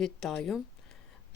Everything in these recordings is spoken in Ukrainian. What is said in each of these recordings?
Вітаю!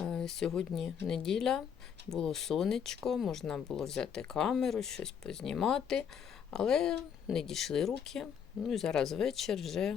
Е, Сьогодні неділя, було сонечко, можна було взяти камеру, щось познімати, але не дійшли руки. Ну і зараз вечір вже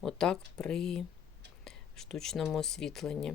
отак при штучному освітленні.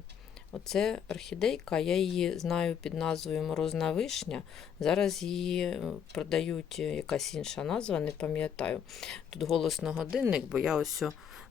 Оце орхідейка, я її знаю під назвою Морозна вишня. Зараз її е, продають е, якась інша назва, не пам'ятаю. Тут голосно годинник, бо я ось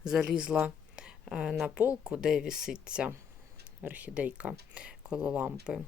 залізла на полку, де висить ця орхідейка коло лампи.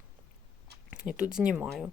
І тут знімаю.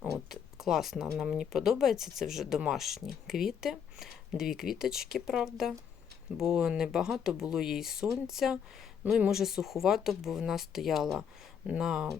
От, Класно, вона мені подобається. Це вже домашні квіти. Дві квіточки, правда, бо небагато було їй сонця. Ну і може сухувато, бо вона стояла на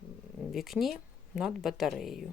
вікні над батареєю.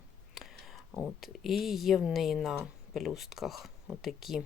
От. І є в неї на пелюстках отакі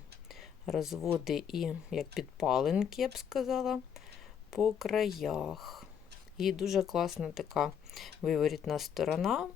розводи і як підпаленки, я б сказала, по краях. І дуже класна така виворітна сторона.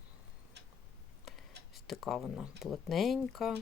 Ось така вона плотненька.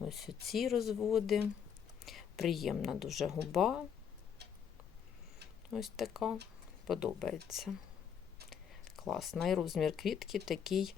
Ось оці розводи. Приємна дуже губа. Ось така. Подобається. Класна. І розмір квітки такий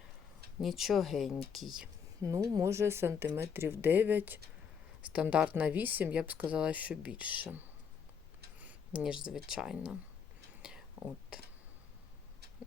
нічогенький. Ну, може, сантиметрів 9. Стандартна 8, я б сказала, що більше, ніж звичайно. От.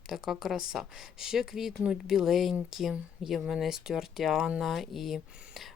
Така краса. Ще квітнуть біленькі. Є в мене стюартіана і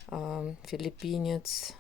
а, філіппінець.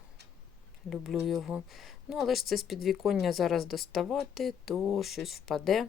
Люблю його. Ну, але ж це з підвіконня зараз доставати, то щось впаде.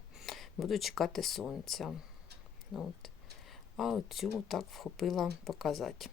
Буду чекати сонця. От. А оцю так вхопила показати.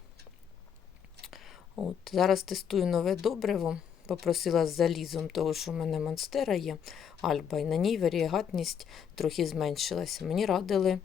От. Зараз тестую нове добриво. Попросила з залізом, того, що в мене монстера є, альба, і на ній варіагатність трохи зменшилася. Мені радили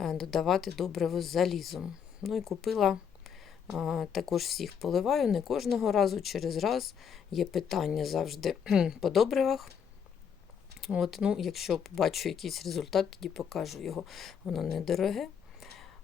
е, додавати добриво з залізом. Ну і купила, е, також всіх поливаю, не кожного разу, через раз є питання завжди по добривах. От, ну, Якщо побачу якийсь результат, тоді покажу його. Воно недороге.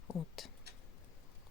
От.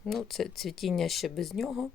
Ну, Це цвітіння ще без нього.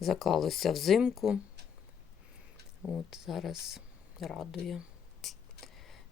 Заклалося взимку. От Зараз радує.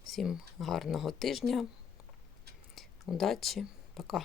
Всім гарного тижня. Удачі, пока.